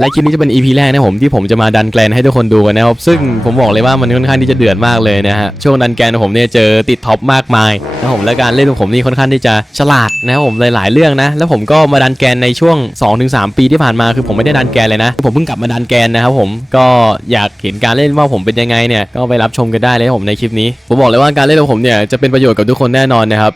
และคลิปนี้จะเป็น EP แรกนะผมที่ผมจะมาดันแกลนให้ทุกคนดูกันนะครับซึ่งผมบอกเลยว่ามันค่อนข้างที่จะเดือดมากเลยนะฮะช่วงดันแกลนของผมเนี่ยเจอติดท็อปมากมายนะผมและการเล่นของผมนี่ค่อนข้างที่จะฉลาดนะครับผมหลาย ๆ เรื่องนะ แล้วผมก็มาดันแกนในช่วง 2-3 ปีที่ผ่านมาคือผมไม่ได้ดันแกนเลยนะ ผมเพิ่งกลับมาดันแกนนะครับผมก็อยากเห็นการเล่นว่าผมเป็นยังไงเนี่ยก็ไปรับชมกันได้เลยผมในคลิปนี้ ผมบอกเลยว่าการเล่นของผมเนี่ยจะเป็นประโยชน์กับทุกคนแน่นอนนะครับ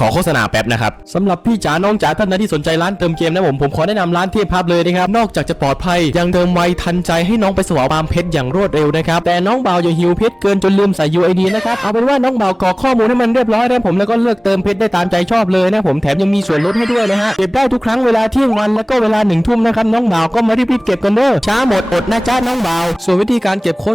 ขอโฆษณาแป๊บนะครับสำหรับพี่จ๋าน้องจ๋าท่านใดที่สนใจร้านเติมเกมนะผมผมขอแนะนำร้านเทียบพับเลยนะครับนอกจากจะปลอดภัยยังเติมไวทันใจให้น้องไปสวาปามเพชรอย่างรวดเร็วนะครับแต่น้องเบาอย่าหิวเพชรเกินจนลืมใส่ UID นะครับเอาเป็นว่าน้องเบากรอกข้อมูลให้มันเรียบร้อยนะผมแล้วก็เลือกเติมเพชรได้ตามใจชอบเลยนะผมแถมยังมีส่วนลดให้ด้วยนะฮะเก็บได้ทุกครั้งเวลาเที่ยงวันแล้วก็เวลาหนึ่งทุ่มนะครับน้องเบาก็มารีบๆเก็บกันเด้อช้าหมดอดนะจ้าน้องเบาส่วนวิธีการเก็บโค้ด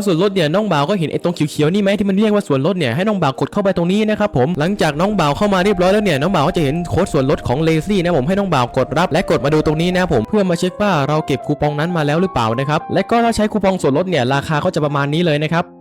ส่วนลดเนี่ยน้องเบาก็เห็นไอ้ตรงเขียวๆนี่ไหมที่มันเรียกว่าส่วนลดเนี่ยให้น้องเบากดเข้าไปตรงนี้นะครับผมหลังจากน้องเบาเข้ามาเรียบร้อยแล้วเนี่ยน้องบ่าก็จะเห็นโค้ดส่วนลดของเลซี่นะผมให้น้องบ่าวกดรับและกดมาดูตรงนี้นะผมเพื่อมาเช็คว่าเราเก็บคูปองนั้นมาแล้วหรือเปล่านะครับและก็ถ้าใช้คูปองส่วนลดเนี่ยราคาก็จะประมาณนี้เลยนะครับ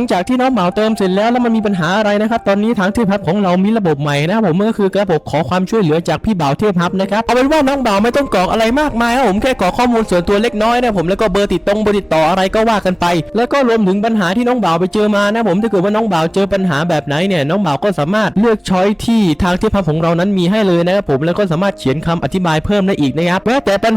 ลังจากที่น้องเหมาเติมเสร็จแล้วแล้วมันมีปัญหาอะไรนะครับตอนนี้ทางเทพับของเรามีระบบใหม่นะครับผมก็คือระบบขอความช่วยเหลือจากพี่บ่าวเทพับนะครับเอาเป็นว่าน้องบ่าวไม่ต้องกรอกอะไรมากมายครับผมแค่กรอกข้อมูลส่วนตัวเล็กน้อยนะผมแล้วก็เบอร์ติดตรงเบอร์ติดต่ออะไรก็ว่ากันไป แล้วก็รวมถึงปัญหาที่น้องบ่าวไปเจอมานะผมถ้าเกิดว่าน้องบ่าวเจอปัญหาแบบไหนเนี่ยน้องบ่าวก็สามารถเลือกช้อยที่ทางเทพับของเรานั้นมีให้เลยนะครับผมแล้วก็สามารถเขียนคำอธิบายเพิ่มได้อีกนะครับแม้แต่ปัญ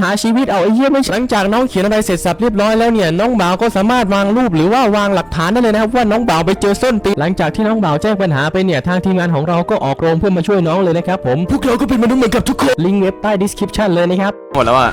หาชีวิตเอาไอ้เหี้ยไม่หลังจากน้องเขียนอะไรเสร็จสับเรียบร้อยแล้วเนี่ยน้องบ่าวก็สามารถวางรูปหรือว่าวางหลักฐานได้เลยนะครับว่าน้องบ่าวไปเจอส้นตีนหลังจากที่น้องบ่าวแจ้งปัญหาไปเนี่ยทางทีมงานของเราก็ออกโรงเพื่อมาช่วยน้องเลยนะครับผมพวกเราก็เป็นมนุษย์เหมือนกับทุกคนลิงก์เว็บใต้ description เลยนะครับหมดแล้วอะ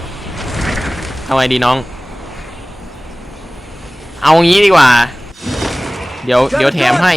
เอาไงดีน้อง เอางี้ดีกว่า เดี๋ยวเดี๋ยวแถมให้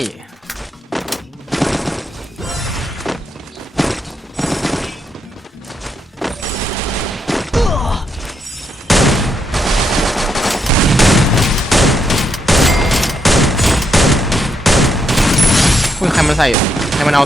ใครมันใส่ใครมันเอา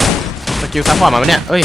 สกิลซัพพอร์ตมาวะเนี่ยเอ้ย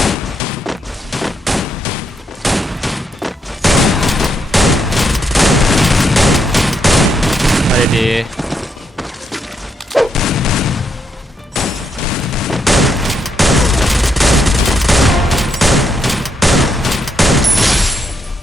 มาดี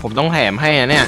ผมต้องแถมให้นะเนี่ย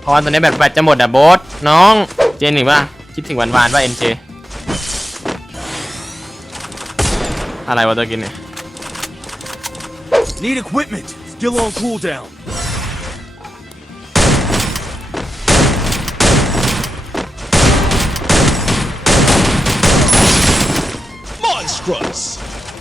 เพราะว่าตอนนี้แบตแบตจะหมดอะโบสน้อง เจนหนึ่งป่ะ คิดถึงวันวานๆป่ะเอ็นเจ อะไรวะตัวกินเนี่ย Need equipment. Still on cooldown. Monstrous.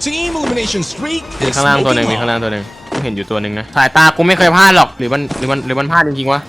Team elimination streak มี is ข้างล่างตัวหนึ่ง smoking มีข้าง hot. ล่างตัวหนึ่งกูเห็นอยู่ตัวหนึ่งนะสายตากูไม่เคยพลาดหรอกหรือมันหรือมันหรือมันพลาดจริงๆวะ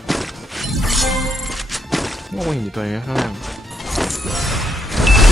กูเห็นอยู่ตัวหนึงนะข้างล่าง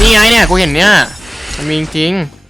นี่ไงเนี่ยกูเห็นเนี่ยมันมีจริงๆ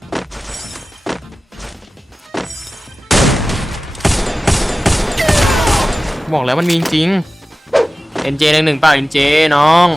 บอกแล้วมันมีจริงเอ็นเจหนึ่งหนึ่งเปล่าเอ็นเจน้อง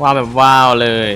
ว้าวแบบว้าวเลย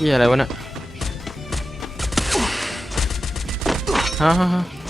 นี่อะไรวะเนี่ยฮะฮะ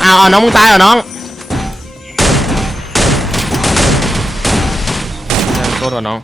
เอาเอาน้องมึงตายเหรอน้องโทษก่อน้อง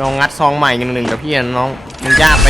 ลองงัดซองใหม่หนึ่งหนึ่งกับพี่นะน้องมันยากไป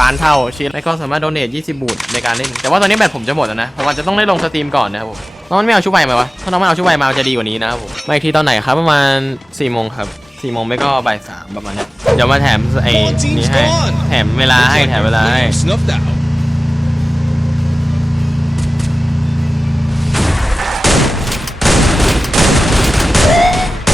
ล้านเท่าชิ้นแล้วก็สามารถโดเนท20 บูทในการเล่น แต่ว่าตอนนี้แบตผมจะหมดแล้วนะผมอาจจะต้องได้ลงสตรีมก่อนนะครับผมน้องมันไม่เอาชุบใบมาวะ ถ้าน้องไม่เอาชุบใบมาจะดีกว่านี้นะครับผมมาอีกทีตอนไหนครับประมาณ4โมงครับ4โมงไม่ก็บ่ายสามประมาณนี้เดี๋ยวมาแถมไอ้นี่ให้แถมเวลาให้แถมเวลาให้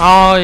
โอ้ย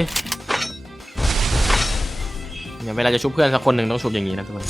เนี่ยเวลาจะชุบเพื่อนสักคนหนึ่งต้องชุบอย่างนี้นะทุกคน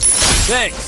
Thanks.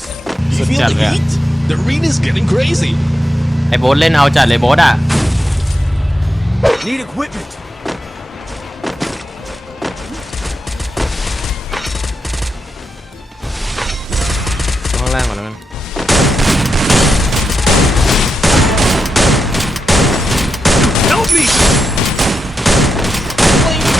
You feel Good the job, heat? The arena's getting crazy. ไอ้โบ๊ทเล่นเอาจัดเลยโบ๊ทอะ Need equipment.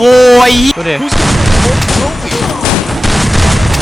โอ้โหไอ้ดูดิ Who's got the whole trophy?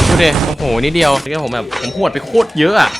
ดูดิโอ้โหนิดเดียวนี่ผมแบบผมหวดไปโคตรเยอะอะ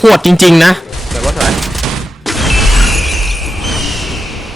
หวดจริง ๆ นะแบบว่าเถอะ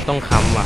ต้องคำว่ะ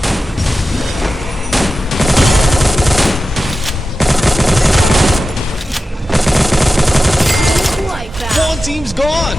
like that. One team's gone.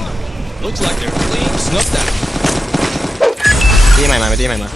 Looks like their flames snuffed out. ตีใหม่มาไปตีใหม่มา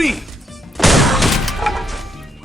me!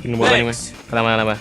ขึ้นบนไปยังไงกำลังมากำลังมา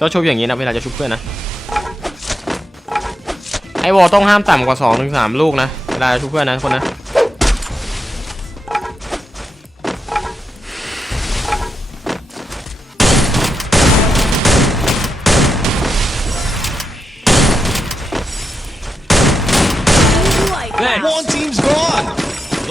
ต้องชุบอย่างนี้นะเวลาจะชุบเพื่อนนะไอวอลต้องห้ามต่ำกว่า2-3ถึง3ลูกนะเวลาชุบเพื่อนนะทุกคนนะ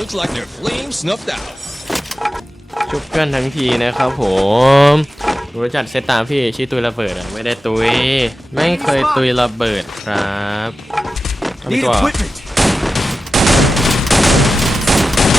Looks like their flames snuffed out. ชุบเพื่อนทั้งทีนะครับผมรู้จักเซตตามพี่ชื่อตุยระเบิดอะไม่ได้ตุย ไม่เคยตุยระเบิดครับเอาไป Need ตัว equipment.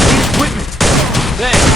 Need equipment. Thanks.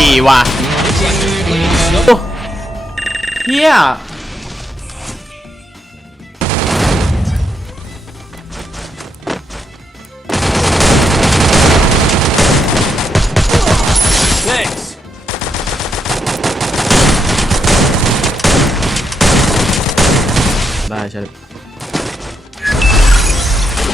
สี่ว่ะเฮีย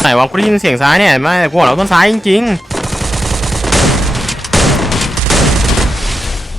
ไหนวะกูได้ยินเสียงซ้ายเนี่ยไม่กูบอกแล้วมันซ้ายจริงๆ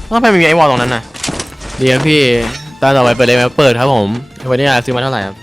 แล้วทำไมมีไอ้วอลตรงนั้นน่ะดีครับพี่ตาต่อไปเปิดเลยไหมเปิดครับผมวันนี้ซื้อมาเท่าไหร่ครับ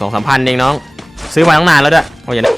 สองสามพันเองน้อง ซื้อมาตั้งนานแล้วด้วยโอ้ยอย่างนี้ไ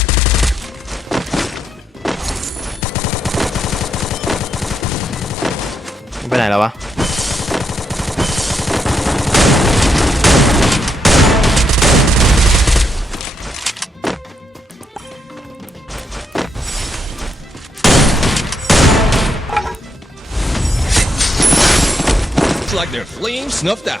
Looks like their flames snuffed out.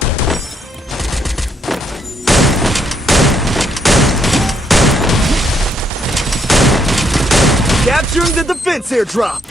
Capturing the defense airdrop.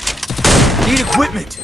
Need equipment.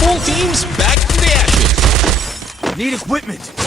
Full teams back to the ashes. Need equipment.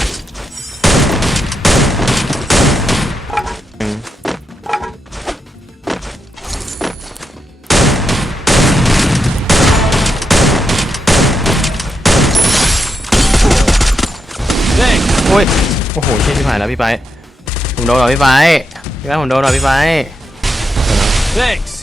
โอ้ย โอ้โหเชี่ยพี่ผ่านแล้วพี่ไป ผมโดนเหรอพี่ไปพี่ไปผมโดนเหรอพี่ไป Thanks.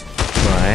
สวย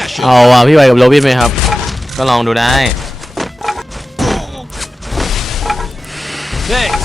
Ashes. เอาอะพี่ไปกับโรบินไหมครับ ก็ลองดูได้ Thanks.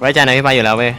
ไว้ใจในพี่ไปอยู่แล้วเว้ย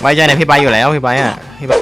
ไว้ใจในพี่ไปอยู่แล้วพี่ไปอะพี่ไป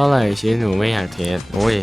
ท่าไหร่ชิ้นหนูไม่อยากเทส โอ้ย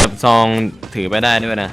จับซองถือไปได้ด้วยนะ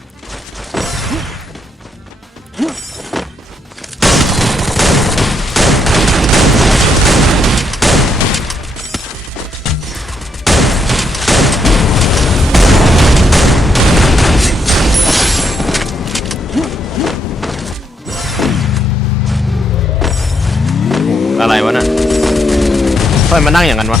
มานั่งอย่างนั้นวะ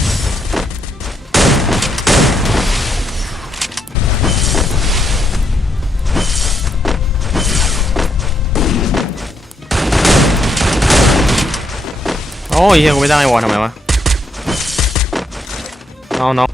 โอ้ยเฮียกูไม่ตั้งไอวอลทำไมวะน้องน้อง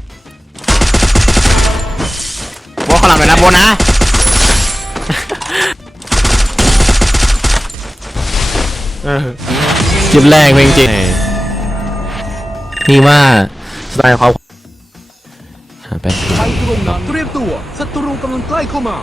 วอลข้างหลังเลยนะโบนนะเออคลิปแรกเพลงจริง นี่ว่าสไตล์เขาหาไปไปตรงนั้นเตรียมตัวศัตรูกำลังใกล้เข้ามา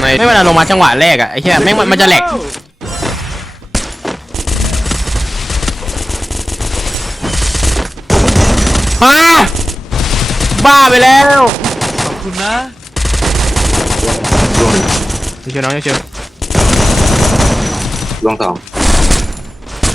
ไม่เวลาลงมาจังหวะแรกอะไอ้เหี้ยแม่งมันมันจะแหลกฮะบ้าไปแล้วขอบคุณนะเชียวน้องเชียวลวงสอง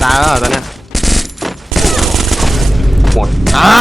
ตายแล้วเหรอตอนเนี้ยหม ดอ้า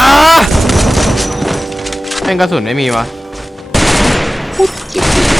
แม่งกระสุนไม่มีวะเจ็บสี่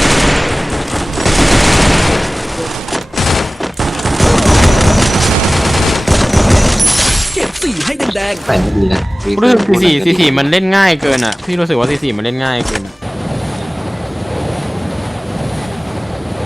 เก็บสีให้แดงแต่ไม่ดีนะวิ่งรู้สึกสี่สี่สี่สี่มันเล่นง่ายเกินอะ พี่รู้สึกว่าสี่สี่มันเล่นง่ายเกินอะ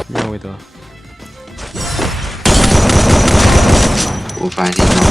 ไม่เอาไปตัวโปรไฟล์ที่น้อง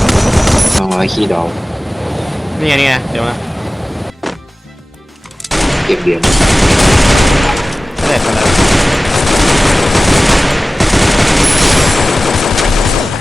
น้องร้อยคีย์ดอก นี่ไงนี่ไงเดี๋ยวนะเก็บเหรียญเสร็จไปแล้วๆ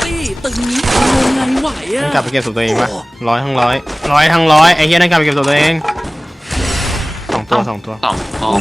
ตีตึงนี้เอาไงไหวอะนั่นกลับไปเก็บศพตัวเองปะร้อยทั้งร้อยร้อยทั้งร้อยไอ้เหี้ยนั่นกลับไปเก็บศพตัวเองสองตัวสองตัวสองห้อง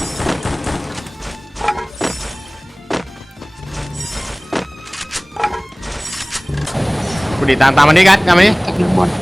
กูดีตามตามมันดิกัดตามมันดิกับน้ำบอลแค่ตาม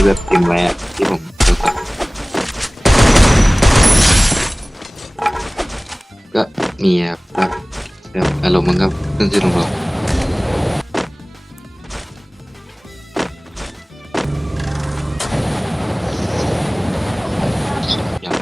ที่แบบพิมพ์ไว้อะที่ผมจดก็มีครับก็อารมณ์มันก็ขึ้นขึ้นลงลงอย่าง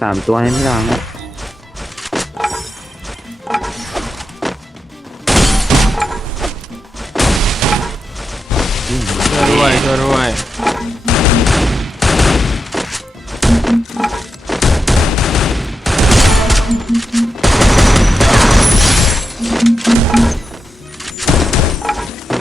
สามตัวให้ไม่ล้างอะ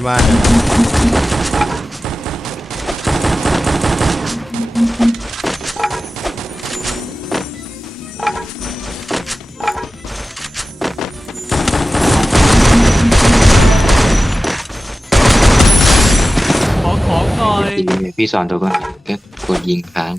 บ้านขอของหน่อยทีนี้เนี่ยพี่สอนตัวก่อนก็กดยิงค้าง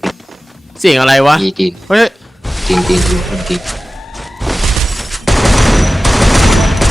เสียงอะไรวะยีจีนเฮ้ยจริงจริงจริงจริง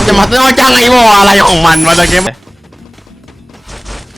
จะมาต้องจ้างไอ้บออะไรของมันวะตะเกีย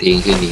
บจริงขึ้นดี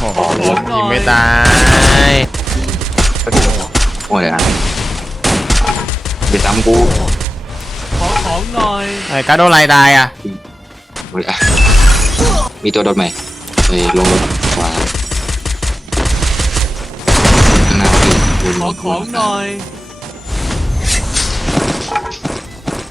โอ้โหยิงไม่ตายโอ้ยอะไปซ้ำกูไอ้การโดนไล่ตายอะโอ้ยอะมีตัวโดดใหม่ไปลงรถขวาข้างหน้าพี่ขอของหน่อย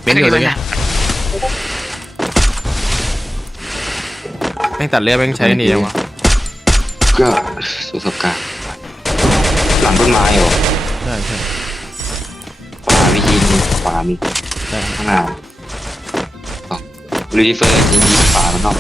เป็นอยู่เลยแม่งตัดเลือดแม่งใช้หนีจังวะก็ประสบการณ์หลังต้นไม้เหรอใช่ใช่ขวามียิงขวามีใช่ข้างหน้าสองลูซิเฟอร์ยิงยิงขวามันนอก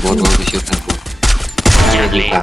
โบทโบทไปช่วยกันกูน่าจะดีกว่า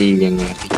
ดียังไงพี่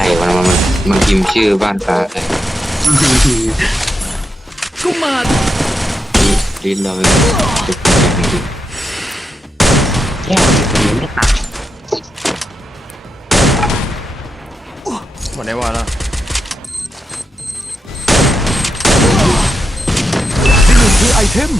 ช่วันนั้นมันมันพิมพ์ชื่อบ้านตาแต่ก็มาดิลิ้นเราเลยจะเป็นอย่างนี้แก้วยังไม่ตายหมดได้วอลแล้วที่หนึ่งคือไอเทม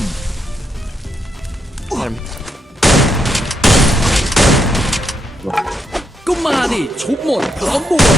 ดิชุบหมดพร้อมบวก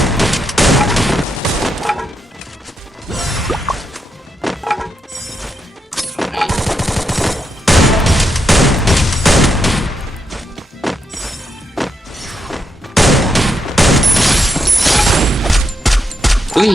เฮ้ย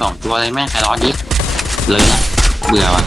สองตัวเลยแม่งใครร้อนดิเลยนะเบื่อว่ะ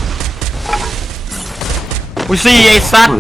อุ้ยสี่ไอ้สัตว์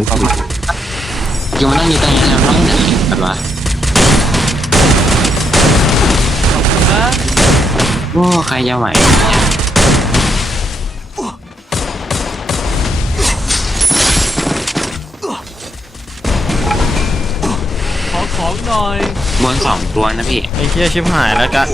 ยังมันต้องมีตั้งยังไงมันต้องไหนกันวะ โอ้ใครจะไหวเนี่ยขอของหน่อย บนสองตัวนะพี่ไอ้เหี้ยชิบหายแล้วกัน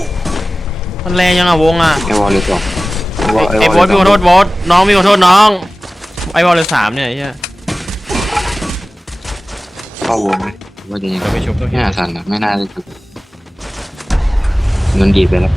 มันแรงยังอะวงอะไอวอลเลยสองวอลไอ้โบอสมีขอโทษโบอสน้องมีขอโทษน้อง ไอ้บอลเลยสามเนี่ยไอ้เหี้ยเข้าวงไหมว่าจะยังก็ไปชุบตัวไม่เหี้ยน่าทันนะไม่น่าจะถูกมันดีดไปแล้ว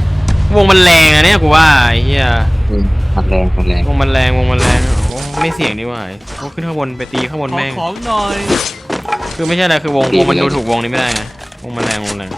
วงมันแรงอะเนี่ยกูว่าไอ้เหี้ยอืมมันแรงมันแรงวงมันแรงวงมันแรงโอ้ไม่เสี่ยงนี่หว่าโอ้ขึ้นข้างบนไปตีข้างบนขอแม่ง ของหน่อยคือไม่ใช่อะไรคือวงวงมันดูถูกวงนี้ไม่ได้ไงวงมันแรงวงมันแรง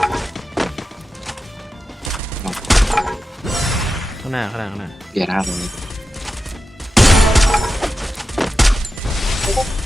ข้างหน้าข้างหน้าข้างหน้าเปลี่ยนห้าเลยกั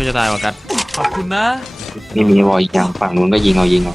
ช่วยจะตายว่ะกัดขอบคุณนะนี่มีวอลอีกอย่างฝั่งนู้นก็ยิงเอายิงเอา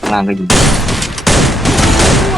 ข้างล่างก็ยิง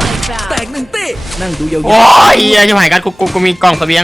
Like แต that. กหนึ่งเต้นั่งดูยาวโอ้ยเหี้ยชิบหายกัดกูกูกูมีกล่องเสบียง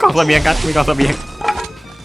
กล่องเสบียงกัดมีกล่องเสบียง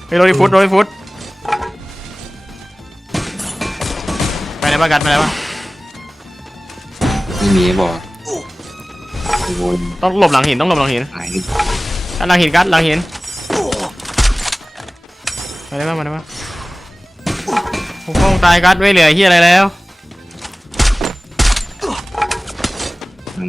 เฮ้ยโรยฟุตโรยฟุตไปไหนบ้างกัดไปไหนบ้างไม่มีบอลโอ้ยต้องหลบหลังหินต้องหลบหลังหินหายเลยกัดหลังหินกัดหลังหิน ไปได้บ้างมาได้บ้างผมคงตายกัดไม่เหลือเฮียอะไรแล้ว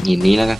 หินนี้แล้วกัน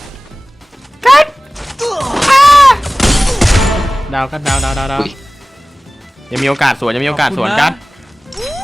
ดาวกัดดาวดาวดาวดาวอุ๊ย ยังมีโอกาสสวนยังมีโอกาสสวนกัด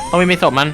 ต้องไม่มีศพมัน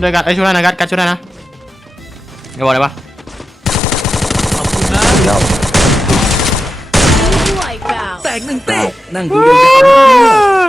วยด้วยกัดไอ้ยช่วยได้นะกัดกัดช่วยได้นะไม่บอกเลยปะขอบคุณนะแล้ว Like that. แตกหนึ่งเต้นั่งดูยาว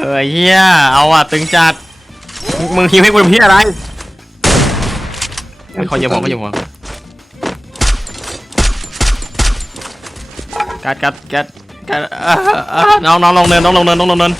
เออเฮียเอาอะตึงจัดมึงมึงฮิวให้กูเป็นเฮียอะไรไม่เขาเหยียบหัวเขาเหยียบหัวกัดกัดกัดกัดอะอะน้องน้องลงเนินน้องลงเนินน้องลงเนิน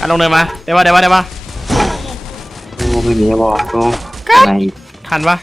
กัดลงเนินมาได้ปะได้ปะได้ปะโอ้ไม่มีบอ ลโอ้ในทันปะ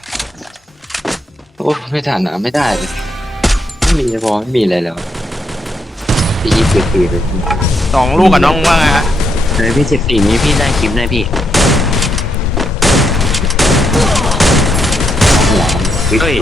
โอ้ไม่ทันอะไม่ได้เลยไม่มีบอลไม่มีอะไรแล้วที่ยี่สิบปีเลยสองลูกกับน้องว่าไงฮะเลยพี่สิบสี่นี้พี่ได้คลิปได้พี่หัววิทเฮ้ยย์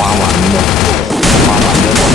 ความหวังหมดความหวังเยอะหมด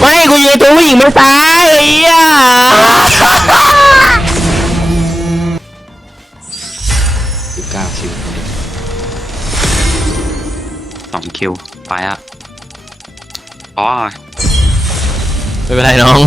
ไม่กูยิงตัวผู้หญิงมันตายไอ้เหี้ย องคิว ไปอะอ๋อไม่เป็นไรน้อง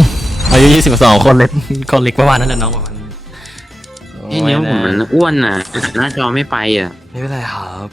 อายุ 22 คนเล็กคนเล็กประมาณนั้นแหละน้องประมาณนั้นพี่นิ้วผมมันอ้วนน่ะหน้าจอไม่ไปอะ ไม่เป็นไรครับ